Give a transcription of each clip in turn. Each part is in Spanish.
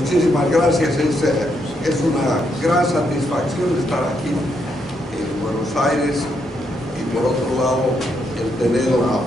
muchísimas gracias. Es, eh, es, una gran satisfacción estar aquí en Buenos Aires y por otro lado el tener la,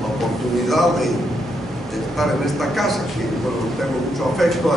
la oportunidad de, de, estar en esta casa, que bueno, tengo mucho afecto.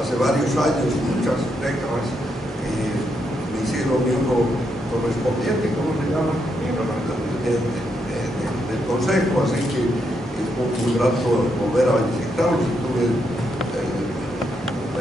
Hace varios años, muchas décadas, eh, me hicieron miembro correspondiente, ¿cómo se llama? del Consejo, así que es muy grato volver a visitarlos. Estuve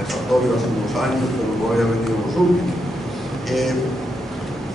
hace unos años, pero no había venido los últimos. Eh,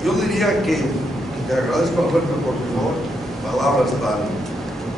yo diría que te agradezco Alberto por tus palabras tan,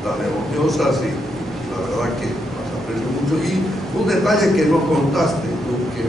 tan elogiosas y la verdad que las aprecio mucho. Y un detalle que no contaste, que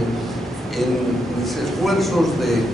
en mis esfuerzos de,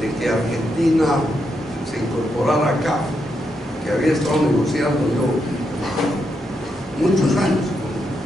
de que Argentina se incorporara acá, que había estado negociando yo muchos años,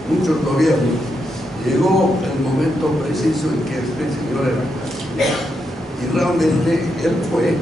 muchos gobiernos, llegó el momento preciso en que este señor era y realmente él fue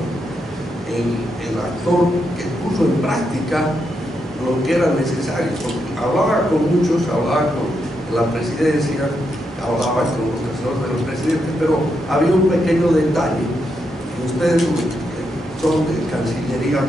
el, actor que puso en práctica lo que era necesario. Hablaba con muchos, hablaba con la presidencia, hablaba con los asesores de los presidentes, pero había un pequeño detalle ustedes son de Cancillería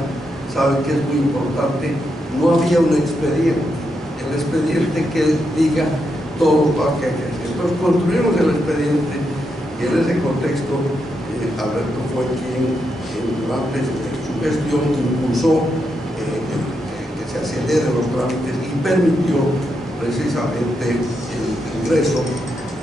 saben que es muy importante, no había un expediente. El expediente que diga todo que que hacer. Entonces construimos el expediente y en ese contexto eh, Alberto fue quien durante su gestión impulsó eh, que se aceleren los trámites y permitió precisamente el ingreso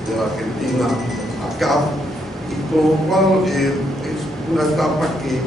de la Argentina acá y con lo cual eh, es una etapa que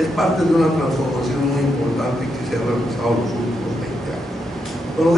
es parte de una transformación muy importante que se ha realizado en los últimos 20 años. Pero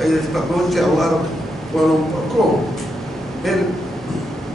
esta noche hablar bueno, un poco,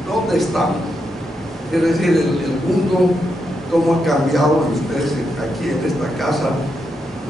dónde estamos. Es decir, el, mundo, cómo ha cambiado, ustedes aquí en esta casa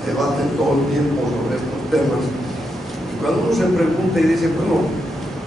debaten todo el tiempo sobre estos temas. Y cuando uno se pregunta y dice, bueno,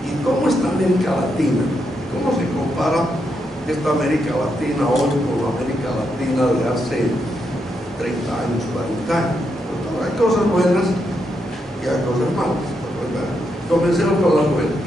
¿y cómo está América Latina? ¿Cómo se compara esta América Latina hoy con la América Latina de hace 30 años, 40 años? hay cosas buenas y hay cosas malas. Comencemos con las buenas.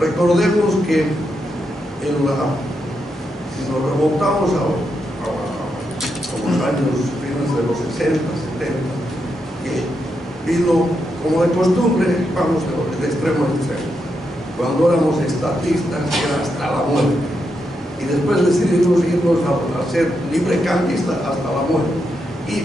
Recordemos que en la, si nos remontamos a, los años fines de los 60, 70, que vino como de costumbre, vamos de, extremo a extremo. Cuando éramos estatistas era hasta la muerte. Y después decidimos irnos a, a ser librecambistas hasta la muerte. Y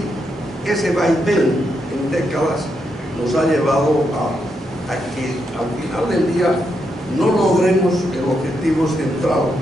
ese vaivén en décadas nos ha llevado a, que al final del día no logremos el objetivo central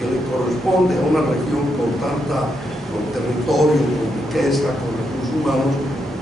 que le corresponde a una región con tanta, con territorio, con riqueza, con recursos humanos,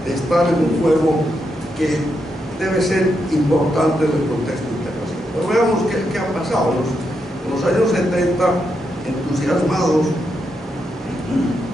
de estar en un juego que debe ser importante en el contexto internacional. Pero veamos qué, ha pasado. en los años 70, entusiasmados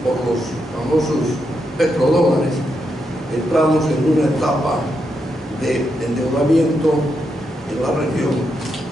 por los famosos petrodólares, entramos en una etapa de endeudamiento en la región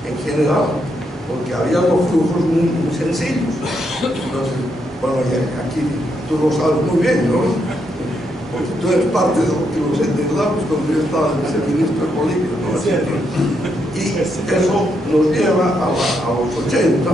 en general, porque había los flujos muy, sencillos. Entonces, bueno, aquí tú lo sabes muy bien, ¿no? Porque tú eres parte de lo que los endeudamos cuando yo estaba en ese ministro de política, ¿no? Y eso nos lleva a, los 80,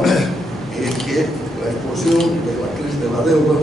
eh, que la explosión de la crisis de la deuda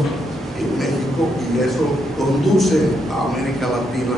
en México y eso conduce a América Latina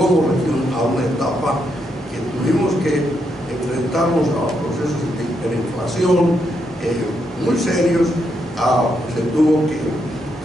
como región a una etapa que tuvimos que enfrentarnos a procesos de hiperinflación eh, muy serios, se tuvo que,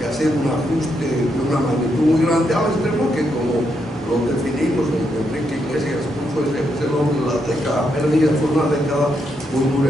hacer un ajuste de una magnitud muy grande al extremo que como lo definimos, Enrique Iglesias puso ese, ese nombre, la década perdida fue una década muy dura,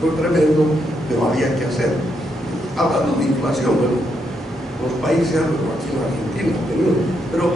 fue tremendo, pero había que hacer. Hablando de inflación, bueno, los países, aquí en Argentina, pero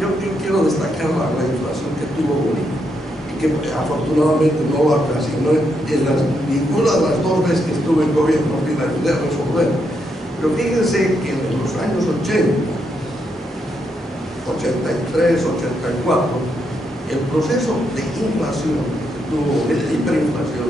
yo, quiero destacar la, inflación que tuvo Bolivia y que afortunadamente no la ocasionó en las, ninguna de las dos veces que estuve en gobierno la ayudé a resolver. Pero fíjense que en los años 80, 83, 84, el proceso de inflación que tuvo, de hiperinflación,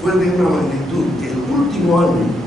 fue de una magnitud que el último año,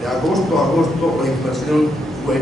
de agosto a agosto, la inflación fue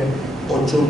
8.000%.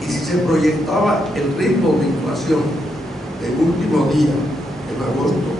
Y si se proyectaba el ritmo de inflación del último día, en agosto,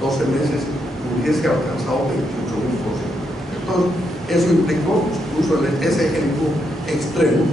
12 meses, hubiese alcanzado 28 mil Entonces, eso implicó, puso ese ejemplo extremo,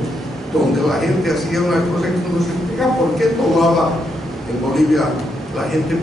donde la gente hacía una cosa que no se explica por qué tomaba en Bolivia, la gente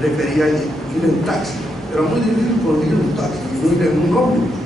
prefería ir en taxi. Era muy difícil conseguir un taxi y no ir en un ómnibus.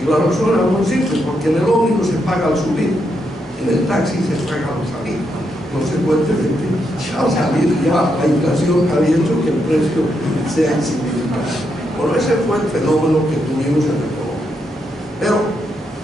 Y la razón era muy simple, porque en el ómnibus se paga al subir, en el taxi se paga al salir. Consecuentemente, al salir ya la inflación había hecho que el precio sea insignificante. Bueno, ese fue el fenómeno que tuvimos en el pero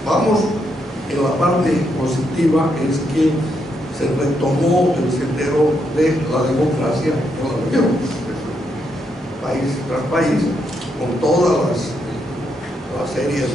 vamos en la parte positiva, es que se retomó el sendero de la democracia en la región, país tras país, con todas las, las series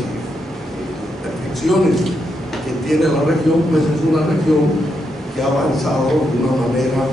que tiene la región, pues es una región que ha avanzado de una manera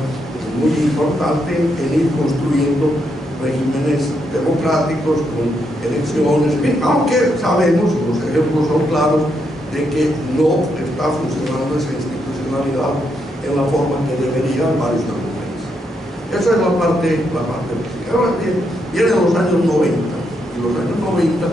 muy importante en ir construyendo regímenes democráticos, con elecciones, aunque sabemos, los ejemplos son claros, de que no está funcionando esa institucionalidad en la forma que debería en varios países. Esa es la parte, la parte Ahora bien, vienen los años 90, y los años 90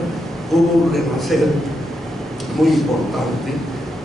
hubo un renacer muy importante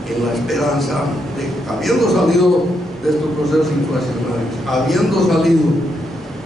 en la esperanza de, habiendo salido de estos procesos inflacionarios, habiendo salido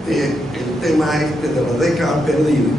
el tema este de la década perdida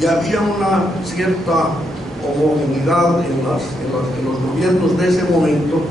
y había una cierta homogeneidad en, las, en, los gobiernos de ese momento,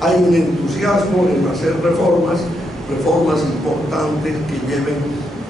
hay un entusiasmo en hacer reformas, reformas importantes que lleven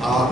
a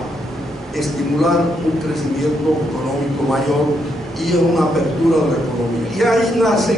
estimular un crecimiento económico mayor y una apertura de la economía. Y ahí nace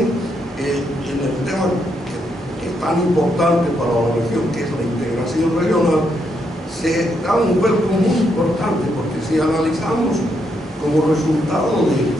eh, en el tema que es tan importante para la región, que es la integración regional, se da un vuelco muy importante, porque si analizamos como resultado de,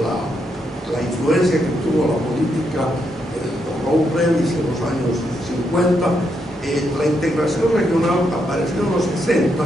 la, influencia que tuvo la política de Raúl Previs en los años 50, eh, la integración regional apareció en los 60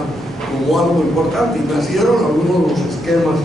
como algo importante y nacieron algunos de los esquemas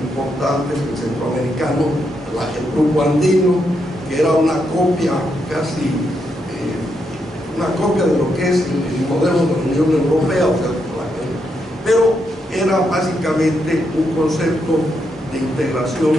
importantes del centroamericano, el grupo andino, que era una copia casi una copia de lo que es el, modelo de la Unión Europea, o sea, pero era básicamente un concepto de integración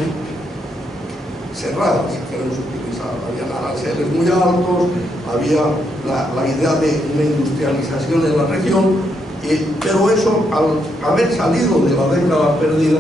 cerrada, si queremos utilizar. Había aranceles muy altos, había la, idea de una industrialización en la región, eh, pero eso, al haber salido de la década perdida,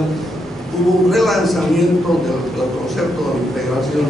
hubo un relanzamiento del, del concepto de la integración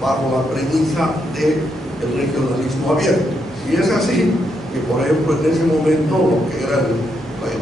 bajo la premisa del regionalismo abierto. Y es así que, por ejemplo, en ese momento lo que era el,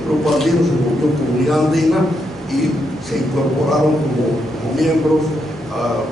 grupo andino se volvió comunidad andina y se incorporaron como, miembros a,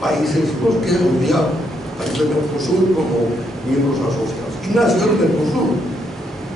países los que hoy día países del Mercosur como miembros asociados. Y nació el Mercosur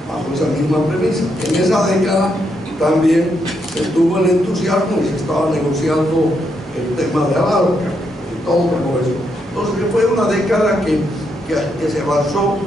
bajo esa misma premisa. En esa década también se tuvo el entusiasmo y se estaba negociando el tema de Alarca y todo eso. Entonces fue una década que que, se avanzó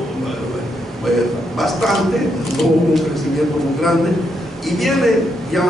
eh, bastante, no hubo un crecimiento muy grande, y viene ya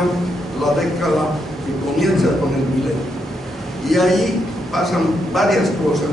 la década que comienza con el milenio. Y ahí pasan varias cosas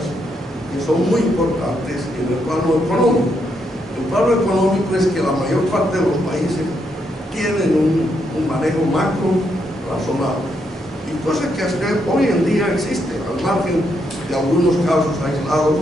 que son muy importantes en el plano económico. El plano económico es que la mayor parte de los países tienen un, manejo macro razonable. Y cosas que hasta hoy en día existen, al margen de algunos casos aislados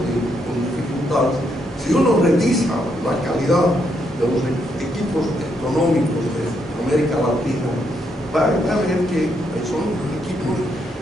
si uno revisa la calidad de los equipos económicos de América Latina, va a ver que son equipos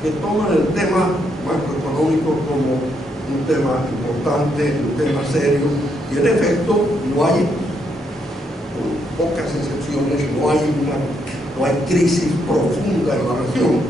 que toman el tema macroeconómico como un tema importante, un tema serio, y en efecto no hay, con pocas excepciones, no hay una no hay crisis profunda en la región.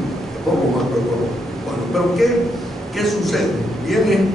Bueno, pero ¿qué, qué sucede? Viene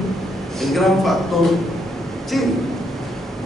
el gran factor chino.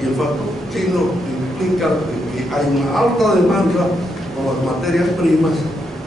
Y el factor chino implica que hay una alta demanda por las materias primas,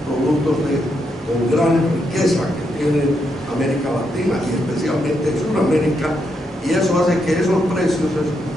productos de, con gran riqueza que tiene América Latina y especialmente Sudamérica, y eso hace que esos precios,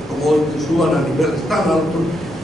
como suban a niveles tan altos,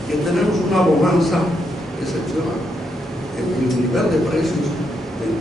que tenemos una bonanza excepcional. El, nivel de precios del,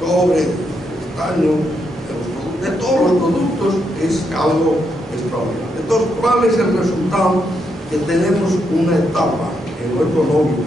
cobre, del estaño, de, de todos los productos es algo extraordinario. Entonces, ¿cuál es el resultado que tenemos una etapa en lo económico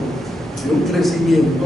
de un crecimiento,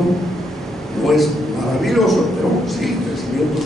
no es maravilloso, pero sí, crecimiento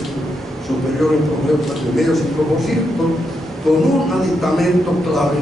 superior en promedio al medio 5%, con un aditamento clave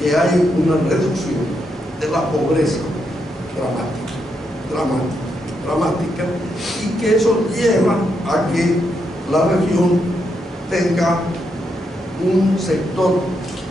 que hay una reducción de la pobreza dramática, dramática, dramática, y que eso lleva a que la región tenga un sector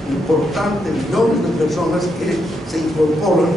importante, millones de personas que se incorporan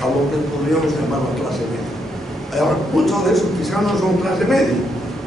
a lo que podríamos llamar la clase media. Ahora, muchos de esos quizás no son clase media,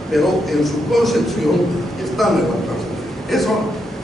pero en su concepción están en la clase media. Eso,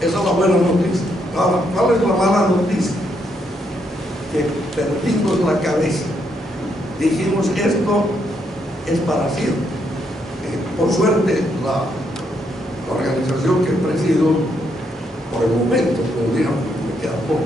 esa es la buena noticia. ¿cuál es la mala noticia? Que perdimos la cabeza. Dijimos, esto es para siempre. Eh, por suerte, la, organización que presido por el momento, podríamos, me queda poco.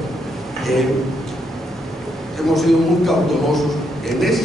Eh, hemos sido muy cautelosos en ese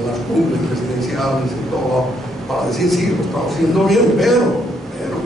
en las cumbres presidenciales y todo, para decir, sí, lo estamos haciendo bien, pero, pero,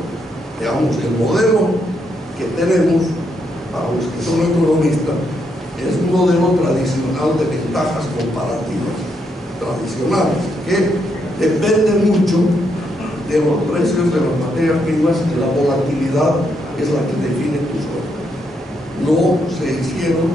digamos, el modelo que tenemos, para los que son economistas, es un modelo tradicional de ventajas comparativas, tradicionales, que depende mucho de los precios de las materias primas y la volatilidad es la que define tu sueldo. No se hicieron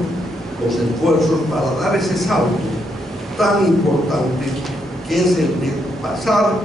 los esfuerzos para dar ese salto tan importante que es el de pasar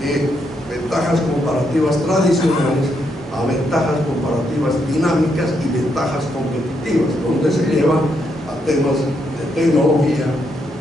de ventajas comparativas tradicionales a ventajas comparativas dinámicas y ventajas competitivas, donde se lleva a temas de tecnología,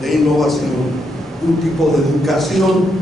de innovación, un tipo de educación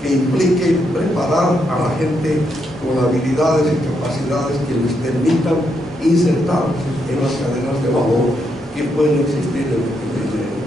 que implique preparar a la gente con habilidades y capacidades que les permitan insertar en las cadenas de valor que pueden existir en el momento.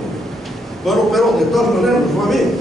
Bueno, pero de todas maneras fue bien.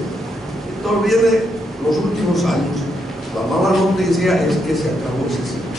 Entonces viene los últimos años. La mala noticia es que se acabó ese ciclo.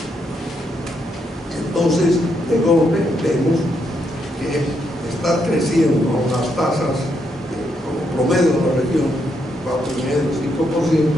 Entonces, de golpe, vemos que está creciendo unas tasas eh, como promedio de la región 4,5, 5%,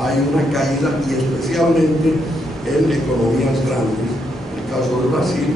hay una caída y especialmente en economías grandes, el caso de Brasil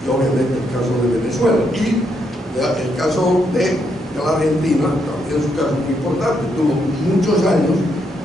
y obviamente el caso de Venezuela. Y el caso de, la Argentina también es un caso muy importante, tuvo muchos años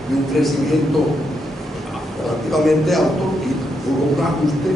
de un crecimiento relativamente alto y hubo un ajuste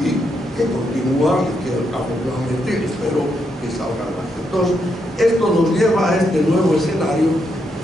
y que continúa y que afortunadamente espero que salga adelante. Entonces, esto nos lleva a este nuevo escenario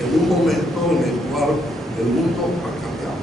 en un momento en el cual el mundo ha cambiado.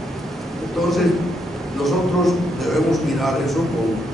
Entonces, nosotros debemos mirar eso con,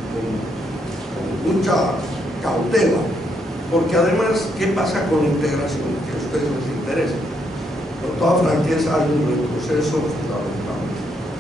mucha cautela, porque además, ¿qué pasa con la integración? Que a ustedes les interesa. Con toda franqueza hay un retroceso fundamental.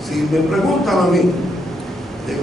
Si me preguntan a mí, de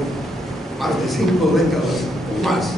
más de cinco décadas o más,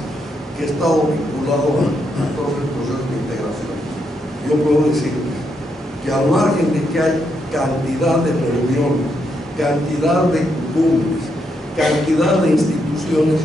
que he estado vinculado a todos los procesos de integración, yo puedo decir que al margen de que hay cantidad de reuniones, cantidad de cumbres, cantidad de instituciones,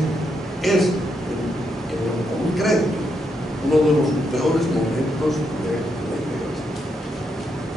es en, lo concreto uno de los peores momentos.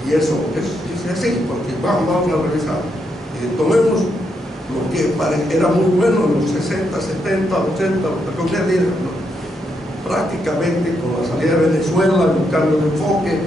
Y eso es, así, porque vamos, a revisar. Eh, tomemos lo que era muy bueno en los 60, 70, 80, lo que prácticamente con la salida de Venezuela, un cambio de enfoque,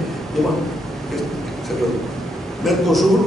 Mercosur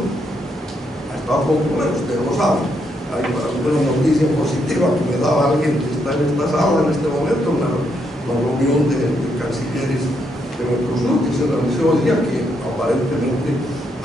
ha estado popular, ustedes lo saben. Hay una noticia positiva que me daba alguien que está en esta sala en este momento, una, reunión de, cancilleres de que se realizó hoy día, que aparentemente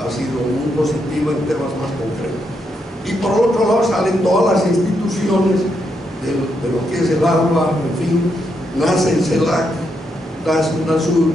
ha sido muy positiva en temas más concretos. Y por otro lado salen todas las instituciones de, lo que es el ALBA, en fin, nace el CELAC, nace UNASUR,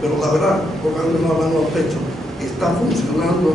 pero la verdad, pongamos la mano al pecho, está funcionando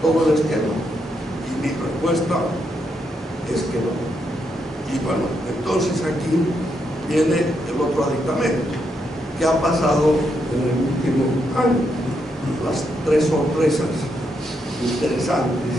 todo el esquema. Y mi respuesta es que no. Y bueno, entonces aquí viene el otro aditamento. ¿Qué ha pasado en el último año? Las tres sorpresas interesantes,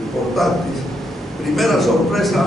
importantes. Primera sorpresa,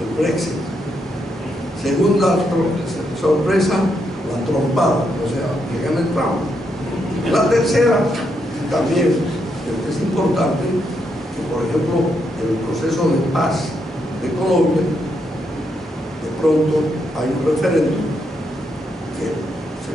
el Brexit. Segunda sorpresa, la trompada, o sea, que gana el Trump. La tercera, también, es importante, que por ejemplo, el proceso de paz de Colombia, de pronto hay un referéndum que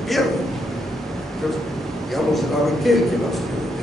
se pierde. Entonces, ya no se sabe qué, qué va a.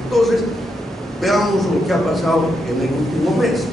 Entonces, veamos lo que ha pasado en el último mes.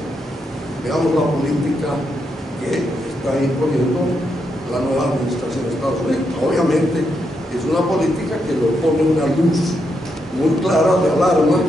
Veamos la política que está imponiendo la nueva administración de Estados Unidos. Obviamente es una política que lo pone una luz muy clara de alarma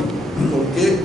porque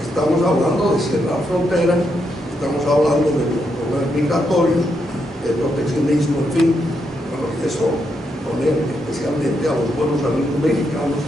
estamos hablando de cerrar fronteras, estamos hablando de problemas migratorios, de proteccionismo, en fin, eso poner especialmente a los buenos amigos mexicanos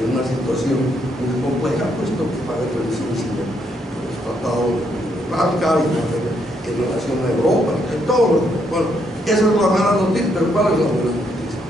en una situación muy compleja, puesto que va a haber en el tratado de Marca y en relación a Europa, en todos bueno, esa es la mala noticia, pero ¿cuál es la buena noticia?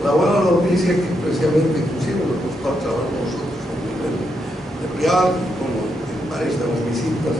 La buena noticia es que precisamente, inclusive lo que estamos hablando nosotros a nivel de real, como en varias de las visitas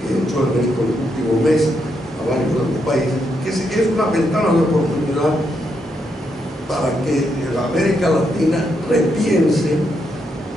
que he hecho en el último mes a varios de los países, que es una ventana de oportunidad para que la América Latina repiense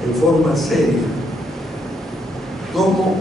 en forma seria cómo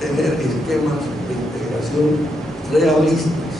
tener esquemas de integración realistas,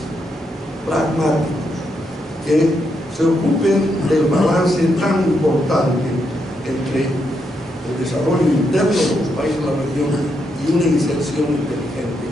pragmáticos, que se ocupen del balance tan importante entre el desarrollo interno de los países de la región y una inserción inteligente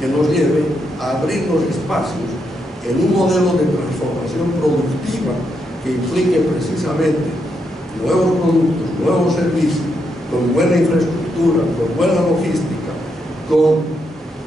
que nos lleve a abrirnos espacios en un modelo de transformación productiva que implique precisamente nuevos productos, nuevos servicios, con buena infraestructura, con buena logística, con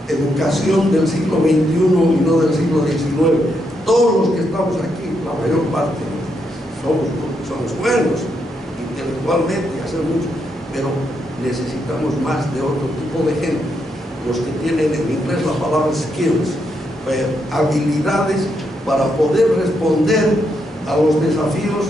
educación del siglo XXI y no del siglo XIX. Todos los que estamos aquí, la mayor parte, somos, buenos intelectualmente, hacer mucho, pero necesitamos más de otro tipo de gente. Los que tienen en inglés la palabra skills, eh, habilidades para poder responder a los desafíos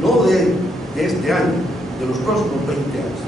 no de, este año, de los próximos 20 años.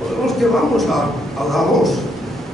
Podemos que vamos a, a Davos,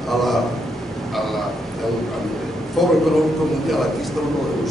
a la, a la, al, Foro Económico Mundial, aquí está uno de los,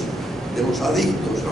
de los adictos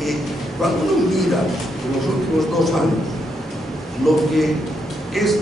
Y cuando uno mira en los últimos dos años lo que es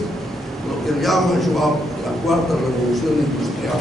lo que llama Schwab la cuarta revolución industrial,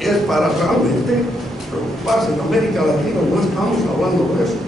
es para realmente preocuparse en América Latina, no estamos hablando de eso.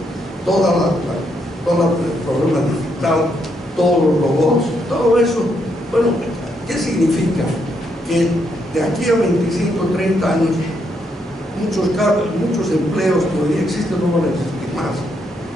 Toda la, todo el problema digital, todos los robots, todo eso. Bueno, ¿qué significa? Que de aquí a 25, 30 años, muchos, muchos empleos que hoy existen no van a existir más.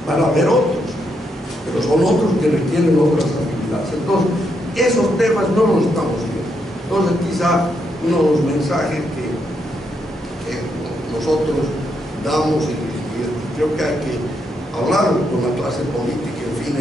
Van a haber otros, pero son otros que requieren otras actividades. Entonces, esos temas no los estamos viendo. Entonces, quizá uno de los mensajes nosotros damos y, creo que hay que hablar con la clase política, en fin,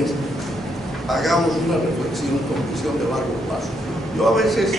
hagamos una reflexión con visión de largo plazo. Yo a veces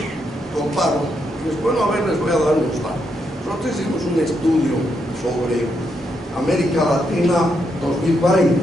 comparo, y después, bueno, a ver, les voy a dar unos datos. Nosotros hicimos un estudio sobre América Latina 2020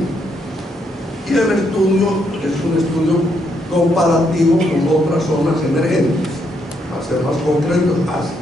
y el estudio es un estudio comparativo con otras zonas emergentes, para ser más concretos, Asia.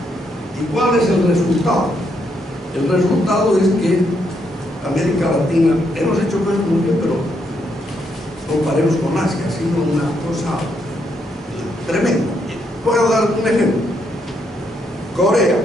¿Y cuál es el resultado? El resultado es que América Latina, hemos hecho muy bien, pero comparemos con Asia, ha sido una cosa tremenda. Voy a dar un ejemplo. Corea,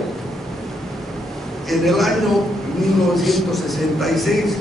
en el año 1966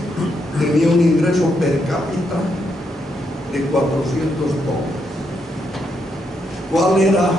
tenía un ingreso per cápita de 400 dólares. ¿Cuál era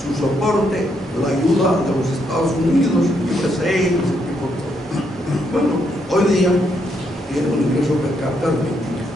su soporte? La ayuda de los Estados Unidos, USA, Bueno, hoy día tiene un ingreso per cápita de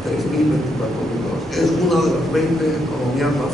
23 mil, 24 mil dólares. Es una de las 20 economías más.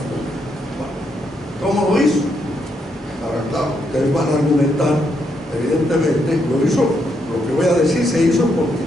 Bueno, ¿Cómo lo hizo? Ahora, claro, ustedes van a argumentar, evidentemente, lo hizo, lo que voy a decir se hizo porque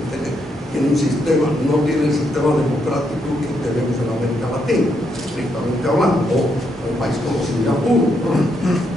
tiene un sistema, no tiene el sistema democrático que tenemos en América Latina, estrictamente hablando, o un país como Singapur.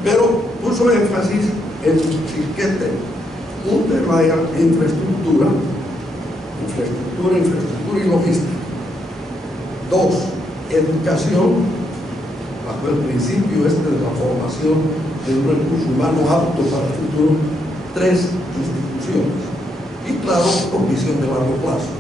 Pero puso énfasis en que un tema de infraestructura, infraestructura, infraestructura y logística. Dos, educación, bajo el principio este de la formación de un recurso humano apto para el futuro. Tres, instituciones. Y claro, con visión de largo plazo.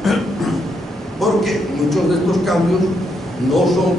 Porque muchos de estos cambios no son,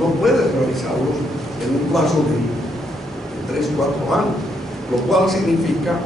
no puedes realizarlos en un plazo de 3, 4 años, lo cual significa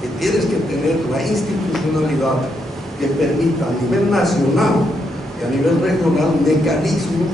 que tienes que tener la institucionalidad que permita a nivel nacional y a nivel regional mecanismos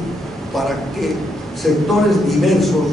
para que sectores diversos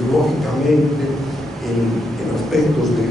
ideológicamente, en, aspectos de,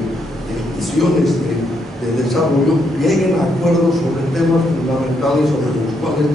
visiones de, de, desarrollo, lleguen a acuerdos sobre temas fundamentales sobre los cuales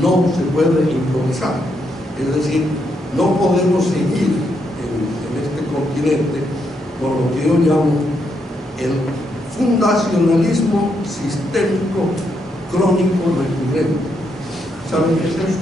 no se puede improvisar. Es decir, no podemos seguir continente con lo que yo llamo el fundacionalismo sistémico crónico recurrente. ¿Saben qué es eso?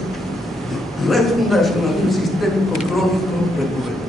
Refundacionalismo sistémico crónico recurrente.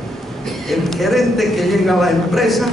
El gerente que llega a la empresa,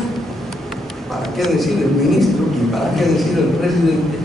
¿para qué decir el ministro y para qué decir el presidente?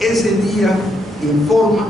Ese día informa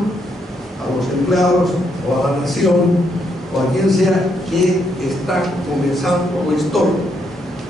a los empleados o a la nación o quien sea que está comenzando la historia.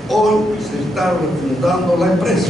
Hoy se está refundando la empresa,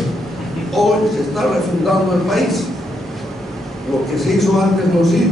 hoy se está refundando el país. Lo que se hizo antes no sirve.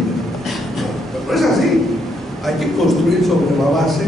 No, es así. Hay que construir sobre la base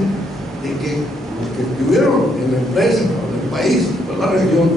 de que los que estuvieron en la empresa, en el país, en la región,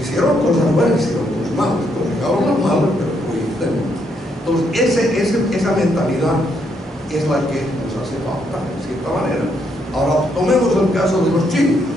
hicieron cosas buenas, hicieron cosas malas, las malas, pero entonces, ese, esa mentalidad es la que nos hace falta, de manera. Ahora, tomemos el caso de los chinos.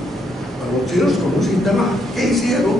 los chinos con un sistema, ¿qué hicieron?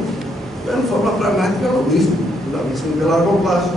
De forma pragmática lo mismo, una visión de largo plazo,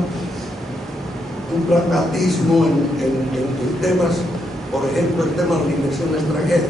un pragmatismo en, temas, por ejemplo, el tema de la inversión extranjera.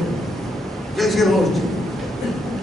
¿Qué hicieron los chinos?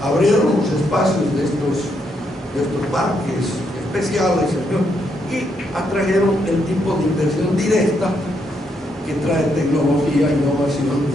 Abrieron los espacios de estos, de estos parques especiales, y atrajeron el tipo de inversión directa que trae tecnología, innovación.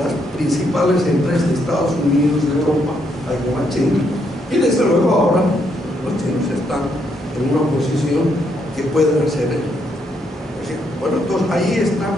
Las principales empresas de Estados Unidos, de Europa, hay como China. Y desde luego ahora los chinos están en una posición que pueden hacer. Bueno, entonces ahí está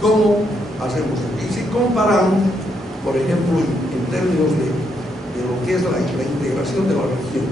cómo hacemos. Y si comparamos, por ejemplo, en términos de, lo que es la integración de la región,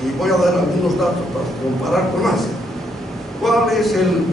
y voy a dar algunos datos para comparar con Asia. ¿Cuál es, el,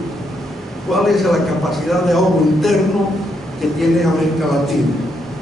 ¿Cuál es la capacidad de ahorro interno que tiene América Latina?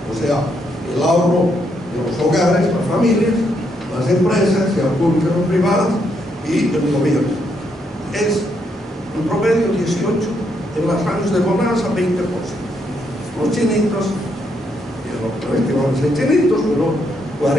O sea, el ahorro de los hogares, las familias, las empresas, sean públicas o privadas, y el gobierno. Es un promedio 18, en las años de bonanza 20%. Los chinitos, no es que van a ser chinitos, pero 45%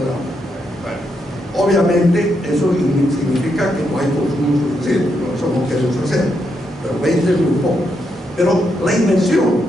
de ahorro. Obviamente eso significa que no hay consumo suficiente, no eso no queremos hacer, pero 20 es muy poco. Pero la inversión,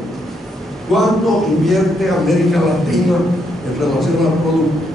¿cuánto invierte América Latina en relación al producto?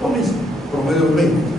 Lo mismo, promedio 20.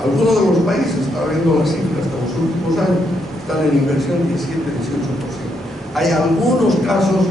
Algunos de los países, está viendo las cifras de los últimos años, están en inversión 17-18%. Hay algunos casos,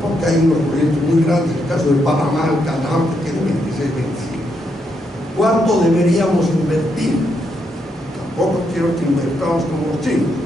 porque hay unos proyectos muy grandes, el caso de Panamá, el Canadá, que tiene 26-25%. ¿Cuánto deberíamos invertir? Tampoco quiero que invertamos como los chinos.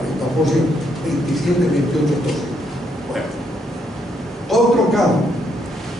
40%, 27, 28, 12. Bueno, otro caso,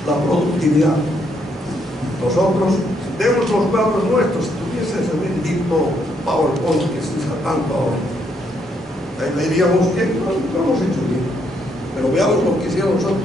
la productividad. Nosotros, si tenemos los cuadros nuestros, si tuviese ese bendito PowerPoint que se usa tanto ahora, ahí veríamos que no, lo hemos hecho bien. Pero veamos lo que hicieron nosotros.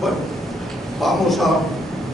Bueno, vamos a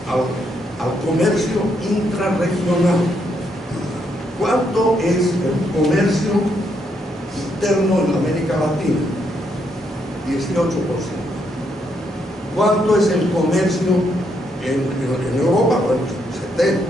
al, comercio intrarregional. ¿Cuánto es el comercio interno en América Latina? 18%. ¿Cuánto es el comercio en, Europa? Bueno, 70,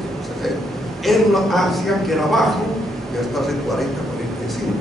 70. En Asia, que era bajo, ya está en 40, 45.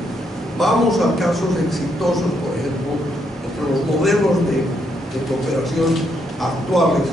Vamos a casos exitosos, por ejemplo, entre los modelos de, de cooperación actuales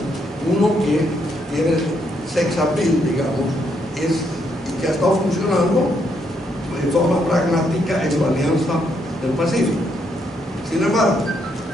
uno que tiene sex appeal, digamos, es, que ha estado funcionando de forma pragmática en la Alianza del Pacífico. Sin embargo,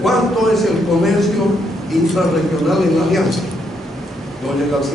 ¿cuánto es el comercio intrarregional en la Alianza? No llega al 5%.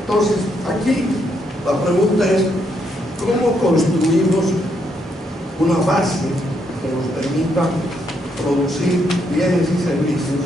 Entonces, aquí la pregunta es, ¿cómo construimos una base que nos permita producir bienes y servicios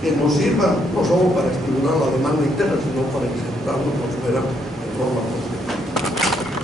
que nos sirva no solo para estimular la demanda interna, sino para insertarnos prosperar de forma.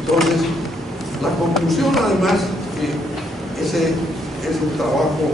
Entonces, la conclusión además que ese, ese trabajo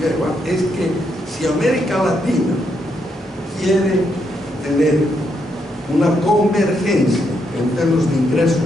lleva es que si América Latina quiere tener una convergencia en términos de ingreso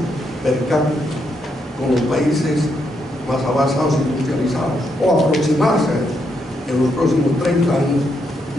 per cápita con los países más avanzados y industrializados, o aproximarse en los próximos 30 años,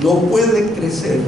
no puede crecer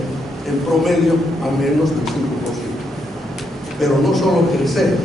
en promedio a menos del 5%. Pero no solo crecer,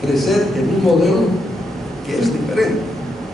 crecer en un modelo que es diferente,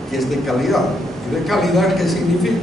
que es de calidad. ¿Y de calidad qué significa?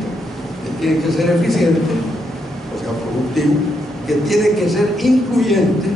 Que tiene que ser eficiente, o sea, productivo, que tiene que ser incluyente,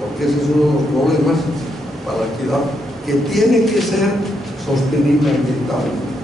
porque ese es uno de los problemas para la equidad, que tiene que ser sostenible ambientalmente.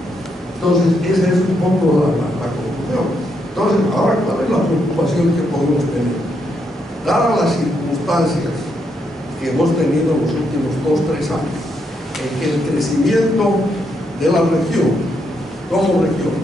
Entonces, esa es un poco la, la, conclusión. Entonces, ahora, ¿cuál es la preocupación que podemos tener? Dadas las circunstancias que hemos tenido en los últimos dos, tres años, en que el crecimiento de la región, como región,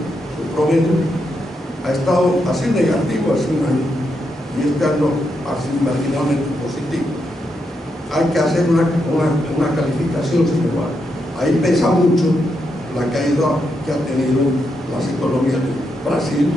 promedio, ha estado así negativo hace un año y este año así marginalmente positivo. Hay que hacer una, una, una calificación embargo. Ahí pesa mucho la caída que ha tenido las economías de Brasil,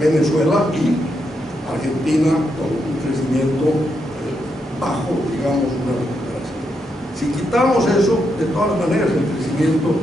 Venezuela y Argentina con un crecimiento bajo, digamos, una recuperación. Si quitamos eso, de todas maneras el crecimiento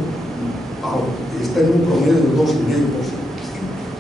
está en un promedio de 2,5%.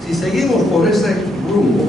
Si seguimos por ese rumbo,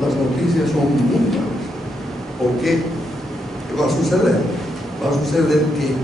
las noticias son muy graves. Porque va a suceder? Va a suceder que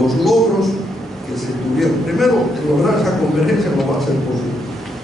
los logros que se tuvieron, primero, lograr esa convergencia no va a ser posible.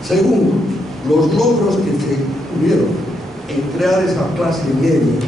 Segundo, los logros que se tuvieron en crear esa clase media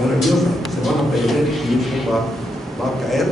maravillosa se van a perder y eso va, va a caer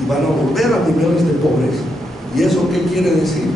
y van a volver a niveles de pobreza. ¿Y eso qué quiere decir?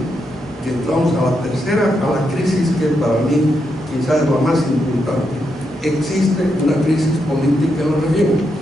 Que entramos a la tercera, a la crisis que para mí quizás es la más importante. Existe una crisis política en la región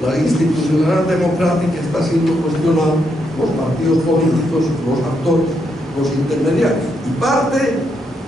la institucionalidad democrática está siendo cuestionada, los partidos políticos, los actores, los intermediarios. Y parte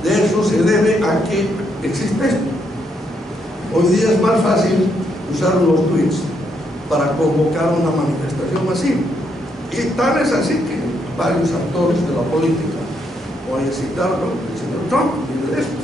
de eso se debe a que existe esto. Hoy día es más fácil usar los tweets para convocar una manifestación masiva. Y tal es así que varios actores de la política, voy a citar el señor Trump, dice esto.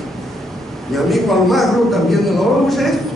Mi amigo Almagro también de la dice esto.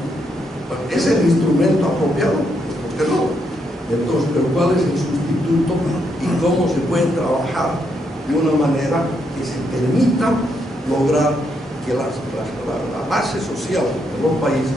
Es el instrumento apropiado no. Entonces, pero ¿cuál es el sustituto y cómo se puede trabajar de una manera que se permita lograr que la, base social de los países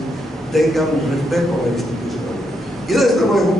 tenga un respeto a la institucionalidad? Y desde luego,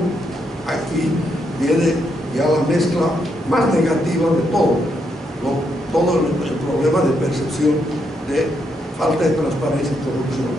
aquí viene ya la mezcla más negativa de todo, todo el, problema de percepción de falta de transparencia y corrupción.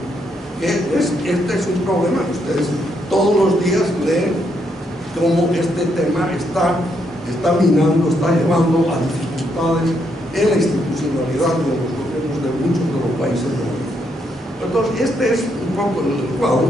Que es, este es un problema que ustedes todos los días leen cómo este tema está, está minando, está llevando a dificultades en la institucionalidad de los muchos de los países región. Entonces, este es un poco el cuadro.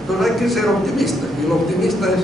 Entonces hay que ser optimista. Y el optimista es,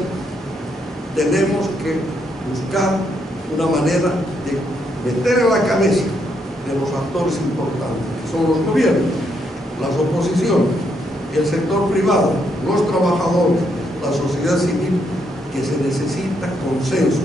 tenemos que buscar una manera de meter en la cabeza de los actores importantes, que son los gobiernos, las oposiciones, el sector privado, los trabajadores, la sociedad civil, que se necesita consenso,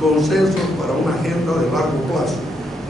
consenso para una agenda de largo plazo,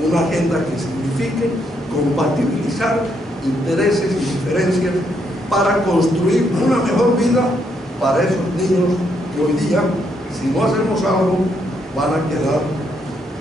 una agenda que signifique compatibilizar intereses y diferencias para construir una mejor vida para esos niños que hoy día, si no hacemos algo, van a quedar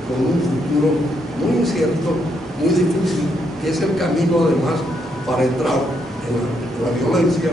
con un futuro muy incierto, muy difícil, que es el camino además para entrar en la la violencia,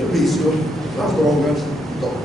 el vicio, las drogas, todo.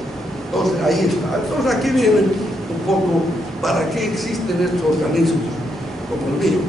Entonces ahí está. Entonces aquí viene un poco para qué existen estos organismos como el mío.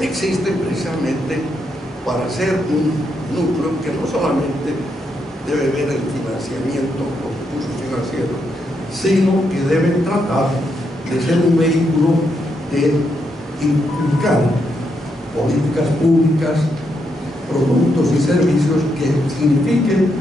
Existen precisamente para ser un núcleo que no solamente debe ver el financiamiento, los recursos financieros, sino que debe tratar de ser un vehículo de inculcar políticas públicas productos y servicios que signifiquen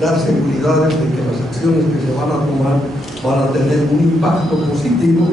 dar seguridades de que las acciones que se van a tomar van a tener un impacto positivo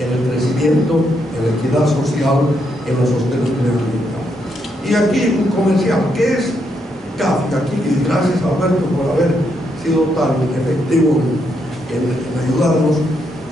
en el crecimiento, en la equidad social, en la sostenibilidad ambiental. Y aquí un comercial, ¿qué es CAF? Aquí, gracias Alberto por haber sido tan efectivo en, ayudarnos.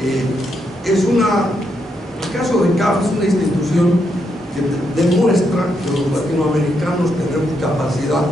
Eh, es una, el caso de CAF es una institución que demuestra que los latinoamericanos tenemos capacidad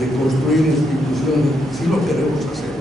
de construir instituciones si lo queremos hacer.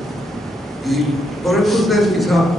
Y por eso ustedes quizá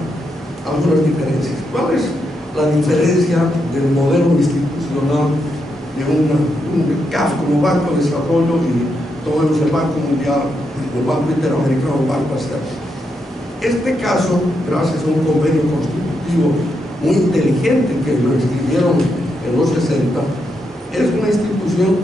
algunas diferencias. ¿Cuál es la diferencia del modelo institucional de una, un CAF como Banco de Desarrollo y todo el Banco Mundial, el Banco Interamericano, el Banco Asiático? Este caso, gracias a un convenio constitutivo muy inteligente que lo escribieron en los 60, es una institución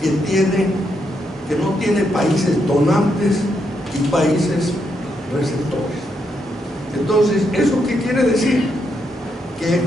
que tiene que no tiene países donantes y países receptores. Entonces, ¿eso qué quiere decir? Que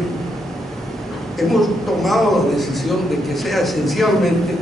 tomado la decisión de que sea esencialmente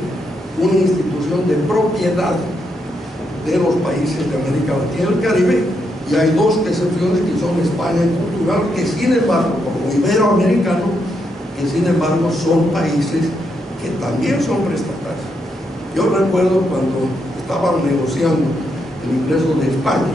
una institución de propiedad de los países de América Latina y el Caribe. Y hay dos excepciones que son España y Portugal, que sin embargo, como iberoamericano, que sin embargo son países que también son prestatarios. Yo recuerdo cuando estaban negociando el ingreso de España,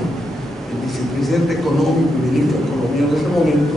el vicepresidente económico y ministro de Economía de ese momento,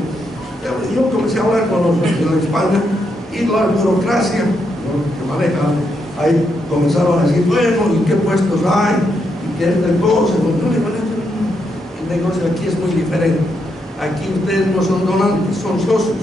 yo comencé a hablar con los de España y la burocracia que maneja, ahí comenzaron a decir, bueno, ¿y qué puestos hay? ¿Y qué es el negocio? No, el negocio aquí es muy diferente. Aquí ustedes no son donantes, son socios.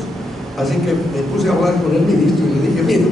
Así que me puse a hablar con el ministro y le dije, mire,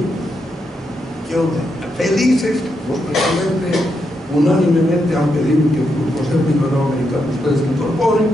yo felices, los presidentes unánimemente han pedido que el Consejo Iberoamericano ustedes se incorporen,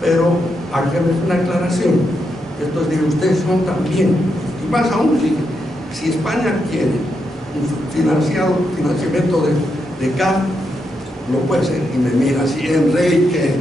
pero aquí hay una aclaración. Esto es de ustedes son también, más aún, si, si España quiere un financiado, financiamiento de, de CAF, lo puede ser. Y me mira así, Enrique,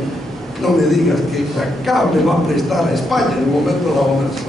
no me digas que CAF le va a prestar a España en el momento de la bonanza.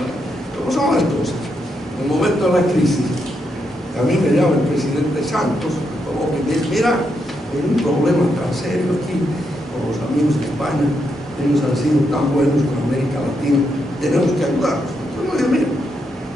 ¿Cómo son las cosas? En el momento de la crisis, a mí me llama el presidente Santos, como que me dice, mira, hay un problema tan serio aquí con los amigos de España, ellos han sido tan buenos con América Latina, tenemos que ayudarlos. Entonces, mira,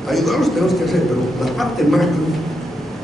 ayudarlos tenemos que hacer, pero la parte macro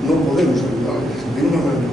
no podemos ayudarles de una manera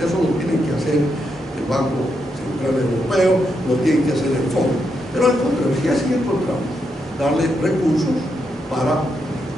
Eso lo tiene que hacer el Banco Central Europeo, lo tiene que hacer el fondo. Pero al contrario, si así encontramos, darle recursos para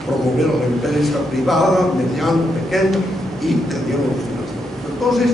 promover a la empresa privada, mediana, pequeña y cambiar los financieros. Entonces,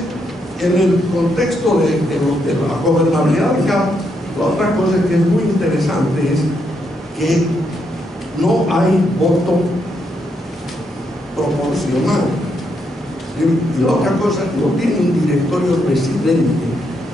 en el contexto de, la gobernabilidad la otra cosa que es muy interesante es que no hay voto proporcional. Y, la otra cosa, no tiene un directorio residente.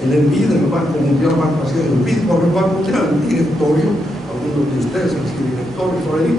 En el BID, el Banco Mundial, Banco Asia, el BID por el Banco Mundial, un directorio, algunos de ustedes han sido directores por ahí,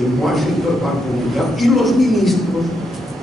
en Washington, Banco Mundial, y los ministros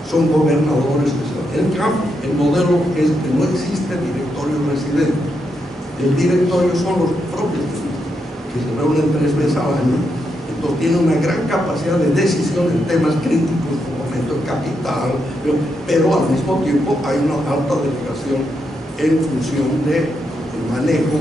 son gobernadores. En cambio, el modelo es que no existe directorio residente. El directorio son los propios que se reúnen tres veces al año. Tiene una gran capacidad de decisión en temas críticos como aumento de capital, pero, al mismo tiempo hay una alta delegación en función del manejo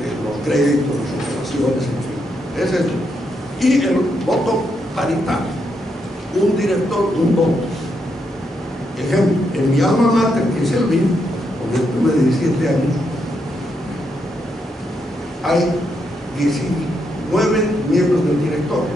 de los créditos, las operaciones, en fin. Es eso. Y el voto paritario. Un director, un voto. Ejemplo, en mi alma mater, que es el BIM, porque tuve 17 años, hay 19 miembros del directorio.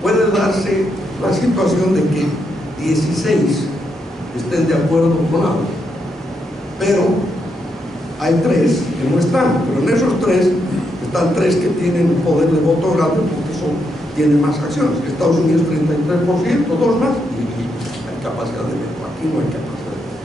Puede darse la situación de que 16 estén de acuerdo con algo, pero hay tres que no están, pero en esos tres están tres que tienen poder de voto grande porque son tiene más acciones. Estados Unidos 33%, dos más, y, hay capacidad de veto. Aquí no hay capacidad de veto.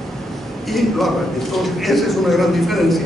Y lo Entonces, esa es una gran diferencia.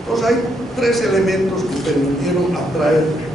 Entonces, hay tres elementos que permitieron atraer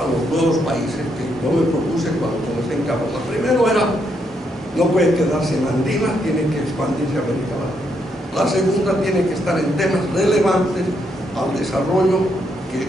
a los nuevos países que yo me propuse cuando comencé en. La primero era, no puede quedarse en Andina, tiene que expandirse a América Latina. La segunda tiene que estar en temas relevantes al desarrollo que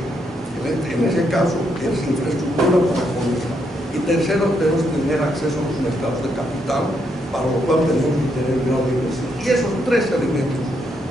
en ese caso es infraestructura para comenzar. Y tercero, tenemos que tener acceso a los mercados de capital, para lo cual tenemos que tener grado. Y esos tres elementos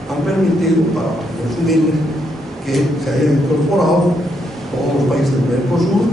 han permitido, para resumirles, que se hayan incorporado todos los países del Mercosur,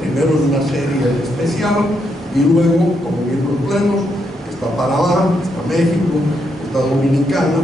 primero en una serie especial, y luego, como miembros plenos, está Panamá, está México, está Dominicana,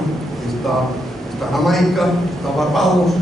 está, está Jamaica, está Barbados,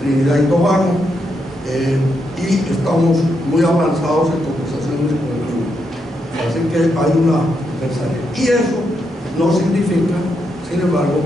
Trinidad y Tobago, eh, y estamos muy avanzados en conversaciones con el. Las Así que hay una necesaria. Y eso no significa, sin embargo,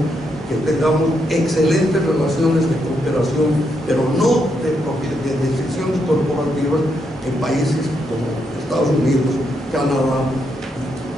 que tengamos excelentes relaciones de cooperación, pero no de, de decisiones corporativas en países como Estados Unidos, Canadá,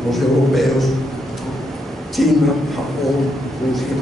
los europeos, China, Japón, Rusia.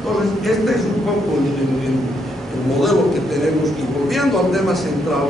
Entonces, este es un poco el, el, el modelo que tenemos. Y volviendo al tema central,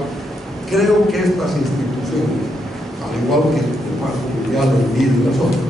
creo que estas instituciones, al igual que el Banco Mundial, el BID y las otras,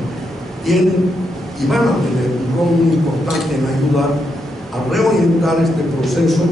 tienen y van a tener rol muy importante en ayudar a reorientar este proceso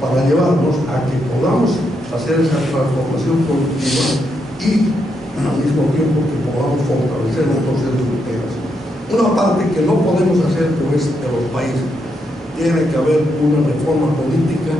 para llevarnos a que podamos hacer esa transformación productiva y al mismo tiempo que podamos fortalecer los procesos integración. Una parte que no podemos hacer pues de los países, tiene que haber una reforma política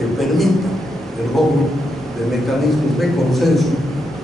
que permita el logro de mecanismos de consenso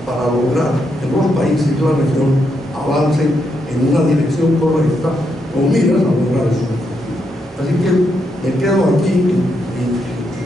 para lograr que los países y la región avancen en una dirección correcta con miras a lograr eso. Así que me quedo aquí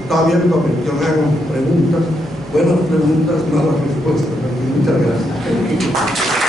está abierto a que hagan preguntas, buenas preguntas, malas respuestas. Muchas gracias.